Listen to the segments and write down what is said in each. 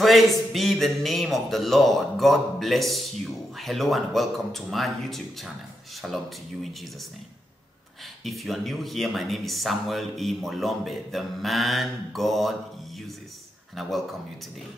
Praise be the name of the Lord. God bless you. Hello and welcome to my YouTube channel. Shalom to you in Jesus' name. If you are new here, my name is Samuel E. Molombe, the man God uses, and I welcome you today.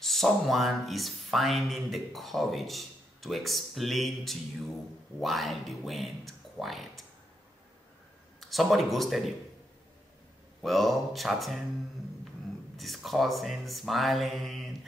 Someone is finding the courage to explain to you while they went quiet. Somebody ghosted you. Well, chatting, discussing, smiling,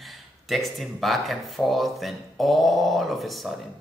texting back and forth, and all of a sudden,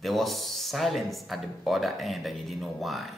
there was silence at the other end, and you didn't know why.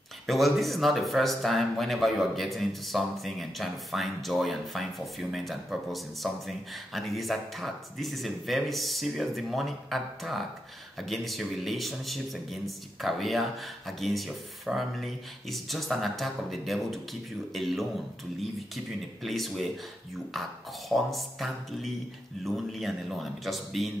But well, this is not the first time whenever you are getting into something and trying to find joy and find fulfillment and purpose in something, and it is attacked. This is a very serious demonic attack against your relationships, against your career, against your family. It's just an attack of the devil to keep you alone, to leave, keep you in a place where you are constantly lonely and alone. I mean, just being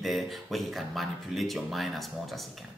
there where he can manipulate your mind as much as he can.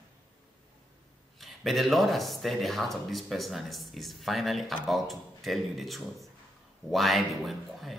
But the Lord has stirred the heart of this person and is, is finally about to tell you the truth. Why they went quiet.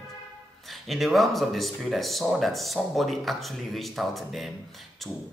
In the realms of the spirit, I saw that somebody actually reached out to them to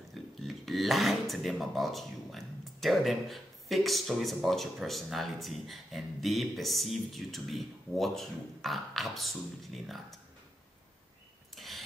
lie to them about you and tell them fake stories about your personality, and they perceived you to be what you are absolutely not.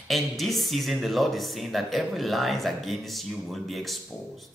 And this season, the Lord is saying that every lies against you will be exposed.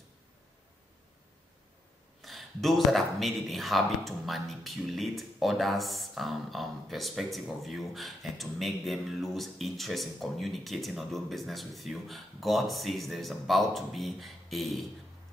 Those that have made it a habit to manipulate others' um, um, perspective of you and to make them lose interest in communicating or doing business with you, God says there is about to be a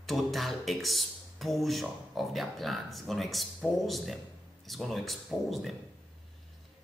total exposure of their plans. It's going to expose them. It's going to expose them.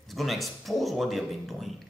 It's going to expose what they have been doing.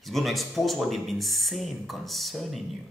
He's going to expose what they've been saying concerning you.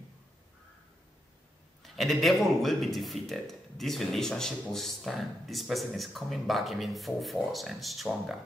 And the devil will be defeated this relationship will stand. This person is coming back even full force and stronger.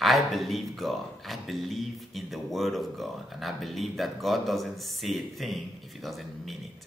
I believe God. I believe in the word of God. And I believe that God doesn't say a thing if he doesn't mean it.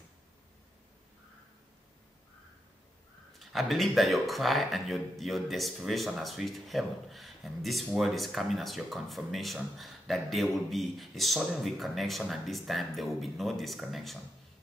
I believe that your cry and your, your desperation has reached heaven. And this word is coming as your confirmation that there will be a sudden reconnection, and this time there will be no disconnection.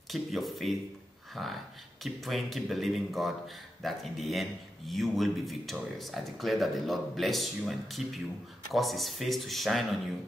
Keep your faith high. Keep praying, keep believing God that in the end you will be victorious. I declare that the Lord bless you and keep you, cause his face to shine on you,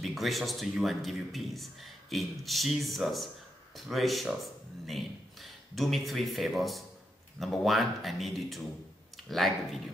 be gracious to you and give you peace. In Jesus' precious name. Do me three favors. Number one, I need you to like the video.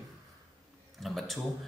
Number two,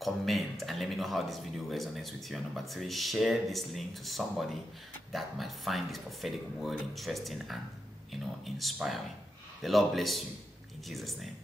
comment and let me know how this video resonates with you. And number three, share this link to somebody that might find this prophetic word interesting and you know, inspiring. The Lord bless you in Jesus' name.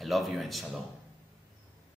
I love you and shalom.